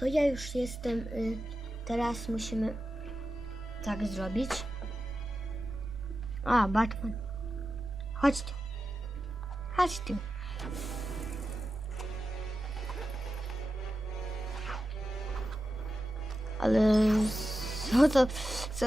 To ja już jestem. Y, teraz musimy tak zrobić. A, Batman. Chodź tu. Chodź tu. Ale co to, co...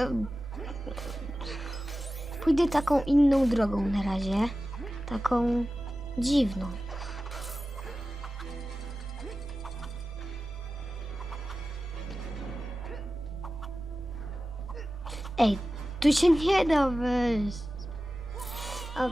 Pójdę taką inną drogą na razie. Taką dziwną. Ej, tu się nie da wejść. A,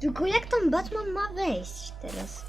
tylko jak tam Batman ma wejść teraz?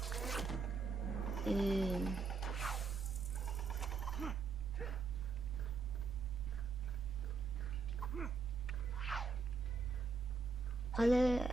Ale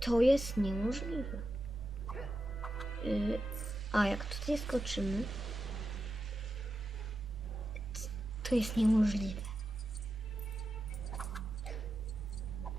to jest niemożliwe. Yy, a jak tutaj skoczymy, to jest niemożliwe.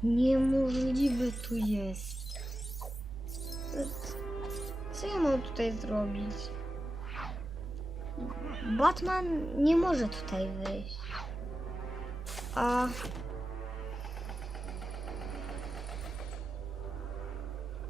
Niemożliwe tu jest. Co- ja mam tutaj zrobić? Batman nie może tutaj wyjść. A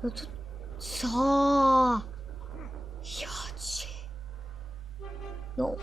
No to co? Jocie. No.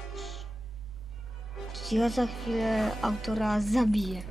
Ja za chwilę autora zabiję.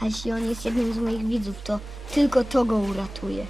A jeśli on jest jednym z moich widzów, to tylko to go uratuje.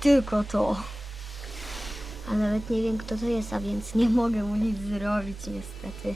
Tylko to. A nawet nie wiem kto to jest, a więc nie mogę mu nic zrobić niestety.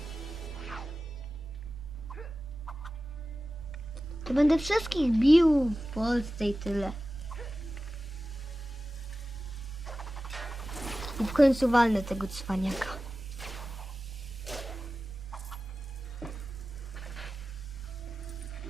To będę wszystkich bił w Polsce i tyle. I w końcu walnę tego cwaniaka.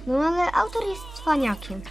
No ale autor jest cwaniakiem.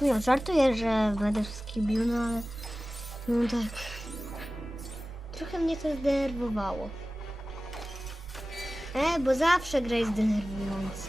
Nie, żartuję, że będę wszystkich bił, no ale... No tak... Trochę mnie to zdenerwowało. E, bo zawsze gra jest denerwująca.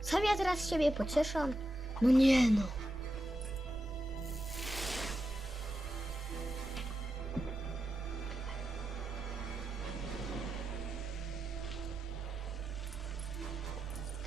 Sam ja teraz siebie pocieszam? No nie no.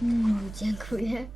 Mm, dziękuję.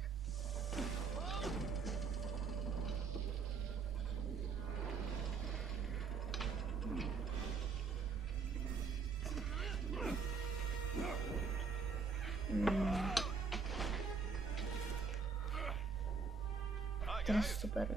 Teraz super.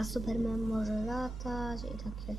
A Superman może latać i takie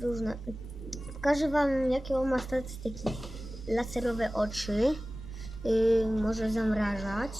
różne. Pokażę wam jakie on ma statystyki. Laserowe oczy, yy, może zamrażać.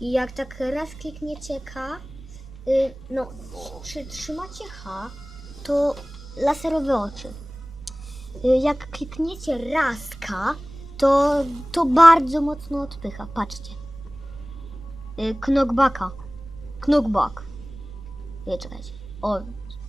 I jak tak raz klikniecie K, yy, no, czy trzymacie H, to laserowe oczy. Yy, jak klikniecie raz K, to, to bardzo mocno odpycha. Patrzcie. Yy, knockbacka. Knockback. Nie, czekajcie. O,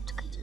czekajcie.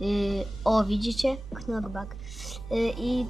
Yy, o, widzicie? Knockback. Yy, I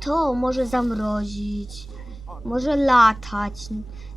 to może zamrozić, może latać,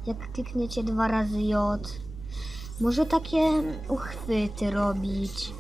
jak klikniecie dwa razy J. Może takie uchwyty robić.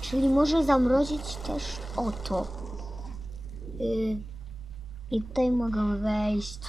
Czyli może zamrozić też oto. Yy, I tutaj mogę wejść.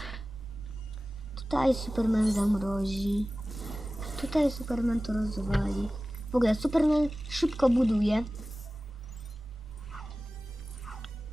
Tutaj Superman zamrozi. Tutaj Superman to rozwali. W ogóle Superman szybko buduje.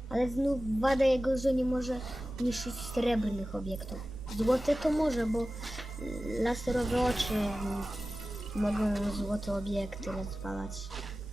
Ale znów wada jego, że nie może niszczyć srebrnych obiektów. Złote to może, bo laserowe oczy mogą złote obiekty rozwalać.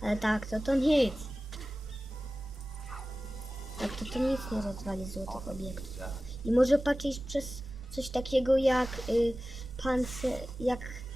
Ale tak, to to nic. Tak, to to nic nie rozwali złotych obiektów. I może patrzeć przez coś takiego jak y, pancer, jak ak-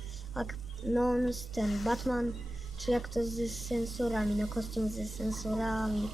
no jest ten Batman, czy jak to z sensorami, no kostium ze sensorami.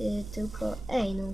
Y, tylko, ej no.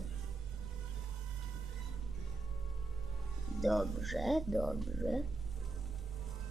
Dobrze, dobrze.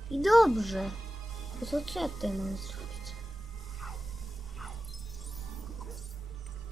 I dobrze. No to co ja tutaj mam zrobić?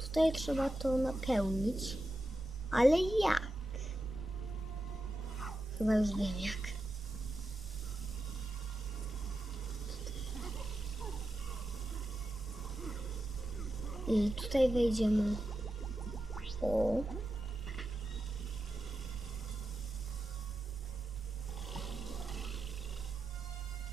Tutaj trzeba to napełnić. Ale jak? Chyba już wiem jak. I tutaj wejdziemy. O.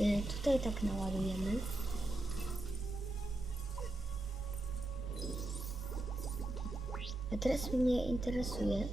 Y, Tutaj tak naładujemy. A teraz mnie interesuje,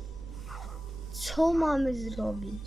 co mamy zrobić.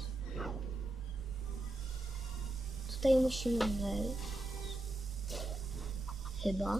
Tutaj musimy wejść. Chyba.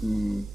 Hmm.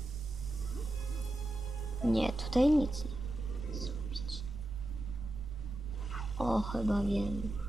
Nie, tutaj nic nie zrobić. O, chyba wiem.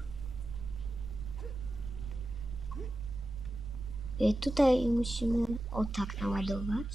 Tutaj musimy o tak naładować.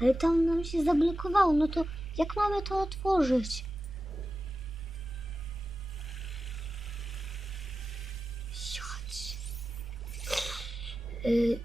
Ale tam nam się zablokowało. No to jak mamy to otworzyć? Siadź. Y,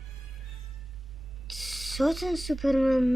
co ten Superman...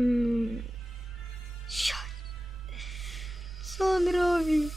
Co on robi?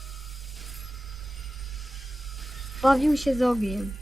Bawił się z ogniem.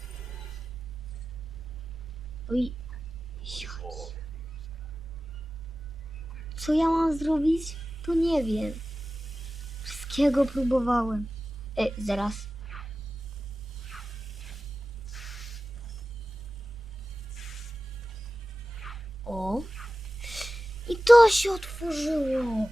Oj. Co ja mam zrobić? To nie wiem. Wszystkiego próbowałem. Ej, zaraz. O. I to się otworzyło.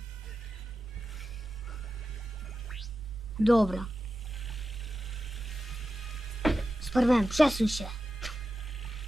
Dobra. Superman, przesuń się.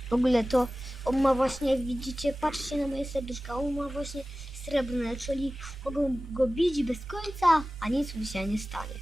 W ogóle to on ma właśnie, widzicie, patrzcie na moje serduszka, on ma właśnie srebrne, czyli mogą go bić bez końca, a nic mu się nie stanie.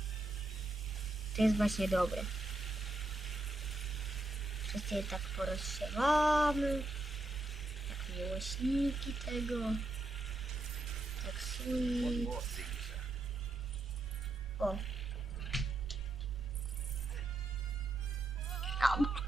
To jest właśnie dobre. Wszyscy je tak porozsiewamy. Tak miłośniki tego. Tak sweet. O. Au.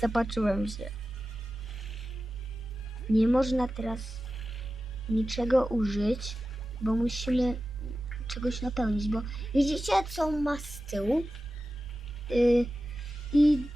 Zapatrzyłem się. Nie można teraz niczego użyć, bo musimy czegoś napełnić, bo widzicie co ma z tyłu? Yy, I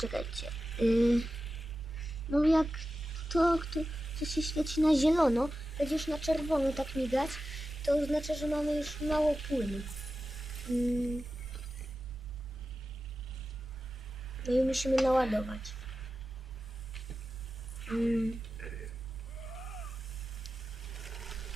czekajcie. Yy, no jak to, to, co się świeci na zielono, będzie już na czerwono tak migać, to oznacza, że mamy już mało płynu. Yy. No i musimy naładować. Mm.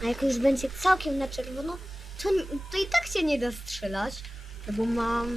A jak już będzie całkiem na czerwono, to, to i tak się nie da strzelać, no bo mam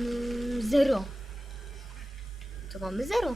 zero. To mamy zero.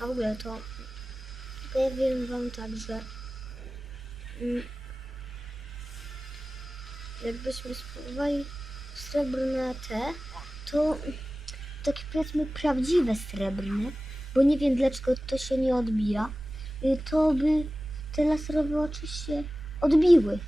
A w ogóle to powiem wam tak, że mm, jakbyśmy spróbowali srebrne te, to takie powiedzmy prawdziwe srebrne, bo nie wiem dlaczego to się nie odbija, y, to by te laserowe oczy się odbiły.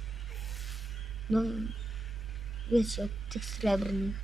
No, wiecie, od tych srebrnych.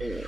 Y.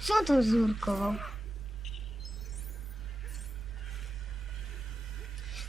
Co tam znurkował?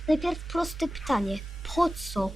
Najpierw proste pytanie. Po co?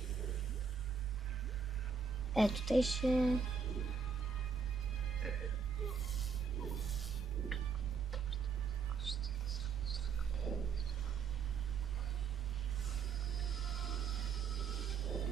E, tutaj się...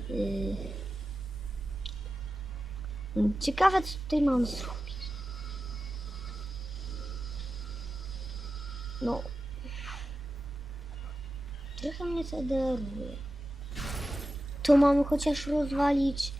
Yy. Ciekawe, co tutaj mam zrobić. No. Trochę mnie to. To mamy chociaż rozwalić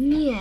Nie.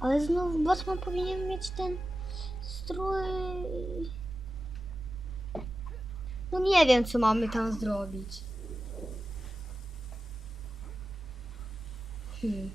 Ale znów Batman powinien mieć ten strój. No nie wiem, co mamy tam zrobić. Hmm.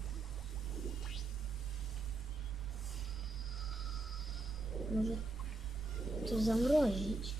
Może to zamrozić?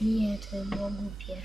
Nie, to by było głupie.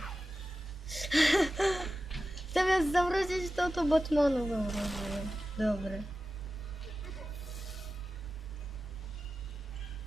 Zamiast zamrozić to, to Batmanu zamroziłem. Dobre.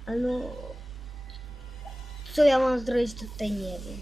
No... Co ja mam zrobić, tutaj nie wiem.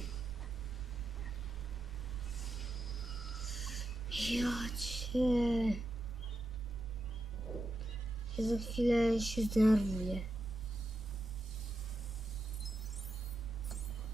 Ja cię... Ja za chwilę się zdenerwuję.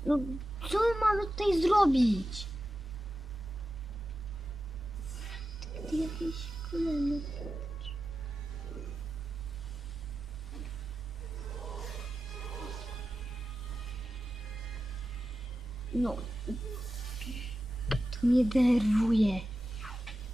No, co my mamy tutaj zrobić? Ty jakiś kolejny. No. To mnie denerwuje.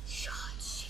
Siadź.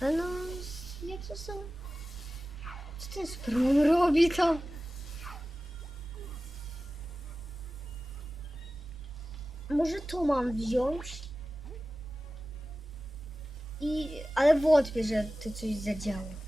Ale no, jak to są... Co ten Superman robi to? Może to mam wziąć? I... Ale wątpię, że to coś zadziała.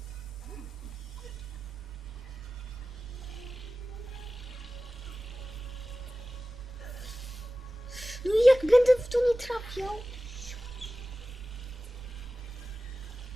No i jak będę w to nie trafiał?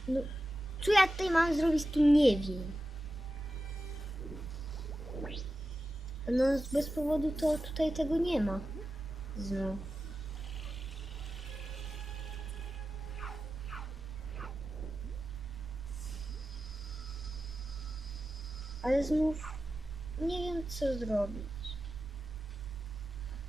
No, co ja tutaj mam zrobić, tu nie wiem. No, bez powodu to tutaj tego nie ma. Znów. Ale znów nie wiem co zrobić.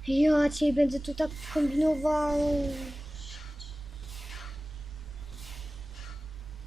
Ja cię będę tu tak kombinował.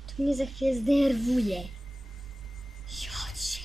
To mnie za chwilę zdenerwuje. Chodź.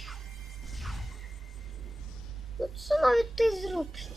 No co mamy tutaj zrobić?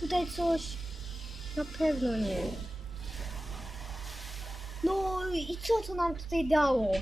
Tutaj coś na pewno nie. No i co to nam tutaj dało?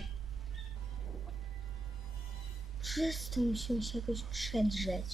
Musimy się jakoś przedrzeć.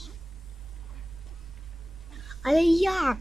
Ale jak?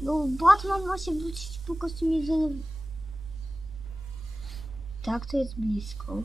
No Batman ma się wrócić po kostiumie z... Tak, to jest blisko.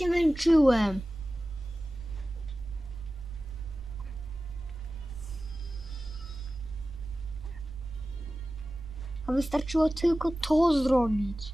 Się męczyłem. A wystarczyło tylko to zrobić.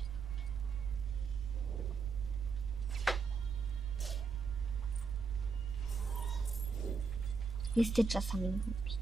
Jest czasami głupi.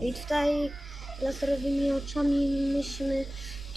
I tutaj laserowymi oczami musimy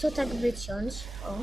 to tak wyciąć. O.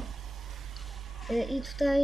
Y, I tutaj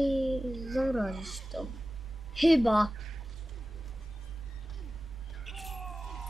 zamrozić to. Chyba.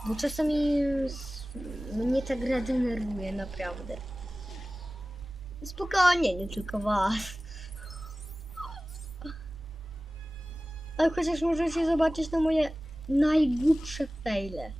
Bo czasami mnie ta gra denerwuje, naprawdę. Spokojnie, nie tylko was. Ale chociaż możecie zobaczyć na moje najgłupsze faile.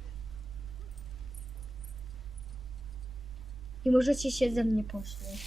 I możecie się ze mnie pośmiać.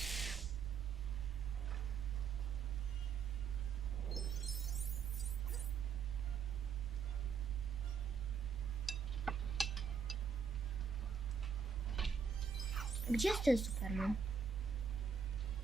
Gdzie jest ten Superman?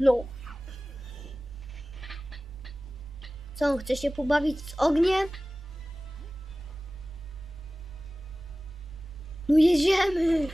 No. Co, chce się pobawić z ogniem? No jedziemy!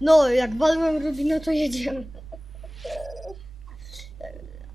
No, jak walłem Rubina, to jedziemy.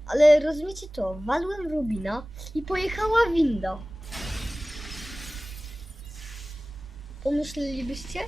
Ale rozumiecie to, walłem Rubina i pojechała winda. Pomyślelibyście?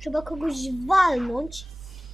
Trzeba kogoś walnąć,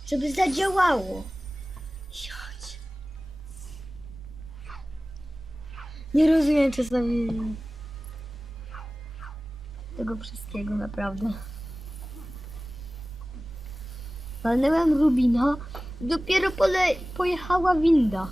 żeby zadziałało. Nie rozumiem czasami tego wszystkiego, naprawdę. Walnęłam Rubina, dopiero pole pojechała winda.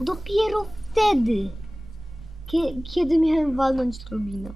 Dopiero wtedy, kie- kiedy miałem walnąć Rubina.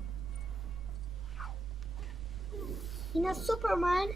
I na Superman.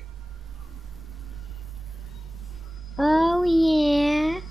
Oh yeah.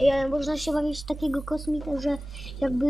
Ale można się bawić takiego kosmita, że jakby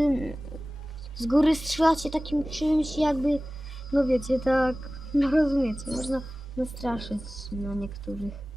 z góry strzelacie takim czymś jakby, no wiecie, tak, no rozumiecie, można nastraszyć no niektórych.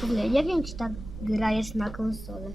W ogóle nie wiem, czy ta gra jest na konsolę.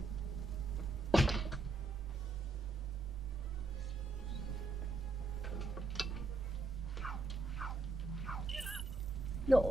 No.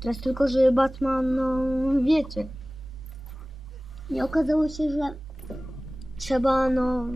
Teraz tylko, że Batman, no wiecie. Nie okazało się, że trzeba, no.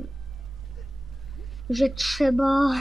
Że trzeba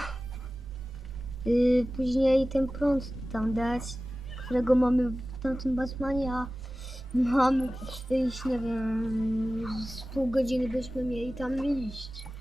y, później ten prąd tam dać, którego mamy w tamtym Batmanie, a mamy iść, nie wiem, z pół godziny byśmy mieli tam iść.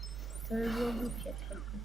To by było głupie trochę.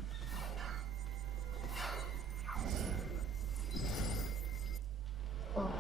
O.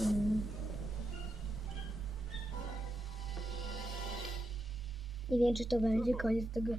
Mm. Nie wiem, czy to będzie koniec tego.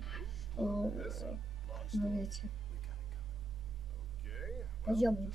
O, no wiecie. Poziomu.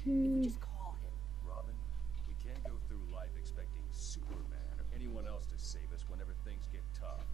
I we just call him. Robin, we can't go through life expecting Superman or anyone else to save us whenever things get tough.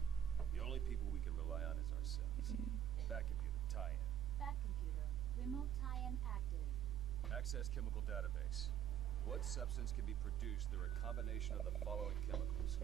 The only people we can rely on is ourselves. Back computer, tie-in. Back computer. Remote tie-in active. Access chemical database. What substance can be produced through a combination of the following chemicals?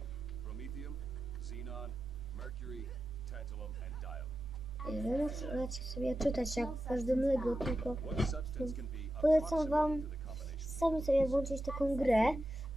Promethium, xenon, mercury, tantalum, and dialum. Wy możecie sobie czytać jak w każdym Lego, tylko What substance can be polecam wam sami sobie włączyć taką grę,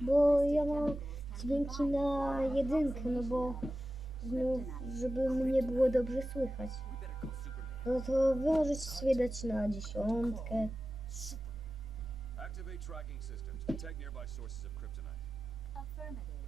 bo ja mam dźwięki na jedynkę, no bo znów, żeby mnie było dobrze słychać. No to wy możecie sobie dać na dziesiątkę. Activate tracking systems. Detect nearby sources of kryptonite. Affirmative.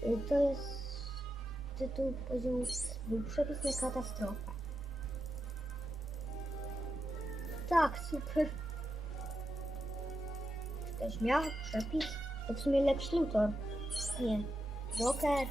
There it is. Tytuł poziomu, był przepis na katastrofę. Tak, super. Czy ktoś miał przepis? To w sumie Lex Luthor. Nie. Joker.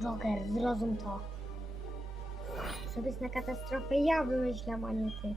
Joker, zrozum to. Przepis na katastrofę ja wymyślam, a nie ty.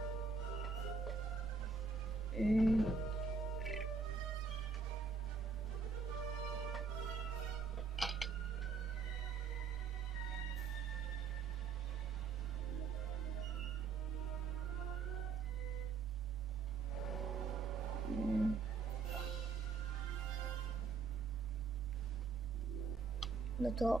No to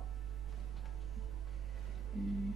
mm,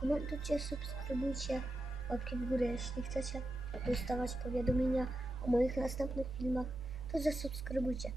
komentujcie, subskrybujcie, łapki w górę, jeśli chcecie dostawać powiadomienia o moich następnych filmach, to zasubskrybujcie.